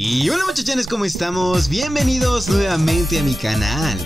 Y hola muchachones, ¿cómo estamos? Bienvenidos nuevamente a mi canal.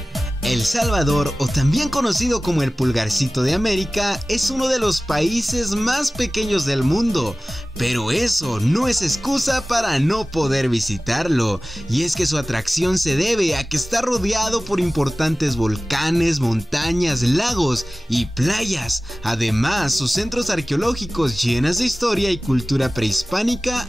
El Salvador, o también conocido como el Pulgarcito de América, es uno de los países más pequeños del mundo, pero eso no es excusa para no poder visitarlo, y es que su atracción se debe a que está rodeado por importantes volcanes, montañas, lagos y playas. Además, sus centros arqueológicos llenos de historia y cultura prehispánica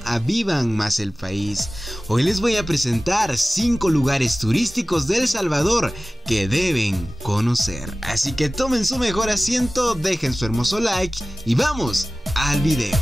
avivan más el país. Hoy les voy a presentar 5 lugares turísticos de El Salvador que deben conocer. Así que tomen su mejor asiento, dejen su hermoso like y vamos al video.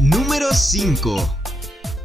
Número 5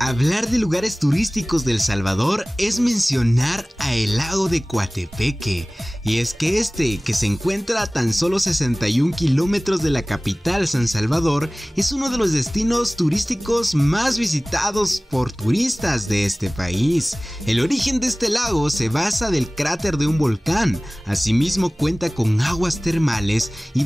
Hablar de lugares turísticos del Salvador es mencionar a el lago de Coatepeque, y es que este, que se encuentra a tan solo 61 kilómetros de la capital San Salvador, es uno de los destinos turísticos más visitados por turistas de este país. El origen de este lago se basa del cráter de un volcán, asimismo cuenta con aguas termales y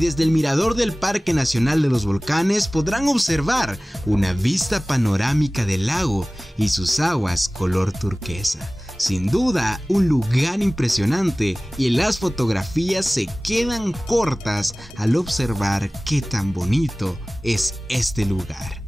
desde el mirador del Parque Nacional de los Volcanes podrán observar una vista panorámica del lago y sus aguas color turquesa. Sin duda, un lugar impresionante y las fotografías se quedan cortas al observar qué tan bonito es este lugar.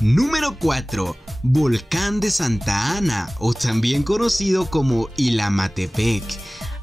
Número 4. Volcán de Santa Ana o también conocido como Ilamatepec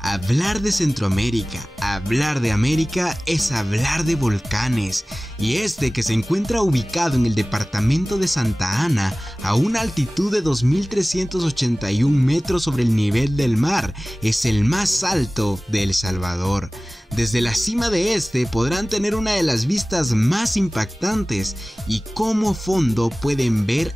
Hablar de Centroamérica, hablar de América es hablar de volcanes, y este que se encuentra ubicado en el departamento de Santa Ana a una altitud de 2.381 metros sobre el nivel del mar, es el más alto de El Salvador. Desde la cima de este podrán tener una de las vistas más impactantes y como fondo pueden ver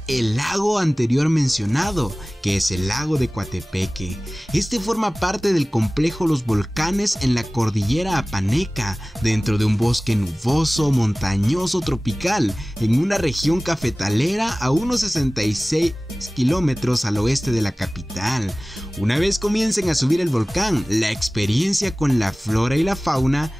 el lago anterior mencionado, que es el lago de Coatepeque. Este forma parte del complejo Los Volcanes en la cordillera Apaneca, dentro de un bosque nuboso, montañoso, tropical, en una región cafetalera a unos 66 kilómetros al oeste de la capital. Una vez comiencen a subir el volcán, la experiencia con la flora y la fauna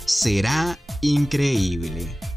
será increíble.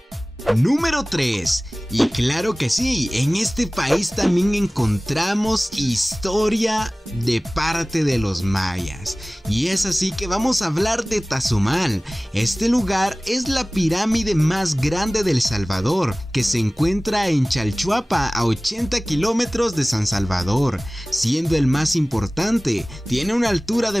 Número 3. Y claro que sí, en este país también encontramos historia de parte de los mayas. Y es así que vamos a hablar de Tazumal. Este lugar es la pirámide más grande del Salvador, que se encuentra en Chalchuapa, a 80 kilómetros de San Salvador. Siendo el más importante, tiene una altura de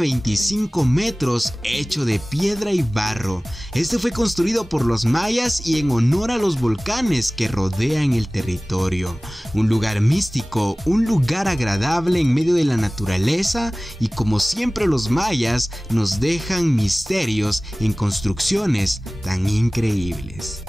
25 metros, hecho de piedra y barro. Este fue construido por los mayas y en honor a los volcanes que rodean el territorio. Un lugar místico, un lugar agradable en medio de la naturaleza y como siempre los mayas nos dejan misterios en construcciones tan increíbles.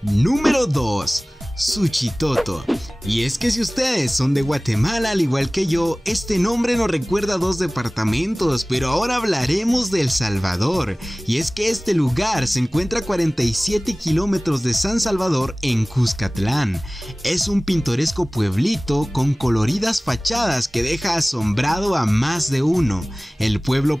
Número 2. Suchitoto. Y es que si ustedes son de Guatemala al igual que yo, este nombre nos recuerda a dos departamentos, pero ahora hablaremos de El Salvador. Y es que este lugar se encuentra a 47 kilómetros de San Salvador en Cuscatlán. Es un pintoresco pueblito con coloridas fachadas que deja asombrado a más de uno. El pueblo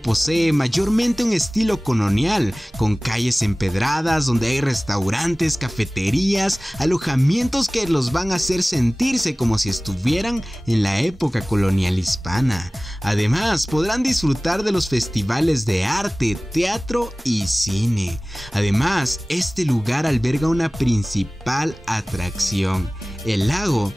posee mayormente un estilo colonial, con calles empedradas donde hay restaurantes, cafeterías, alojamientos que los van a hacer sentir sentirse como si estuvieran en la época colonial hispana. Además, podrán disfrutar de los festivales de arte, teatro y cine. Además, este lugar alberga una principal atracción, el lago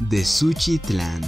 de Suchitlán.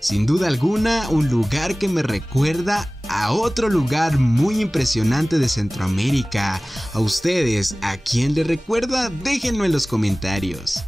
Sin duda alguna, un lugar que me recuerda a otro lugar muy impresionante de Centroamérica. A ustedes, ¿a quién le recuerda? Déjenlo en los comentarios.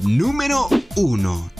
Número 1.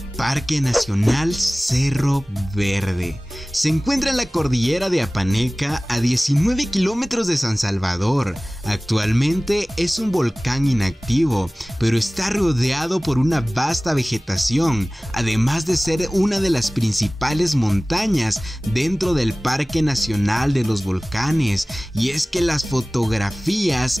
Parque Nacional Cerro Verde se encuentra en la cordillera de Apaneca a 19 kilómetros de San Salvador. Actualmente es un volcán inactivo, pero está rodeado por una vasta vegetación, además de ser una de las principales montañas dentro del Parque Nacional de los Volcanes. Y es que las fotografías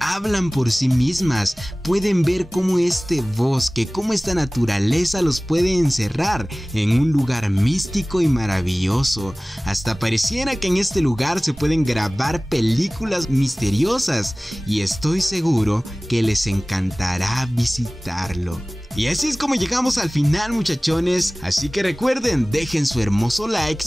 hablan por sí mismas, pueden ver cómo este bosque, cómo esta naturaleza los puede encerrar en un lugar místico y maravilloso Hasta pareciera que en este lugar se pueden grabar películas misteriosas y estoy seguro que les encantará visitarlo. Y así es como llegamos al final muchachones, así que recuerden, dejen su hermoso like,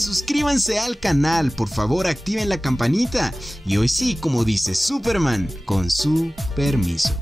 suscríbanse al canal, por favor activen la campanita y hoy sí, como dice Superman, con su permiso.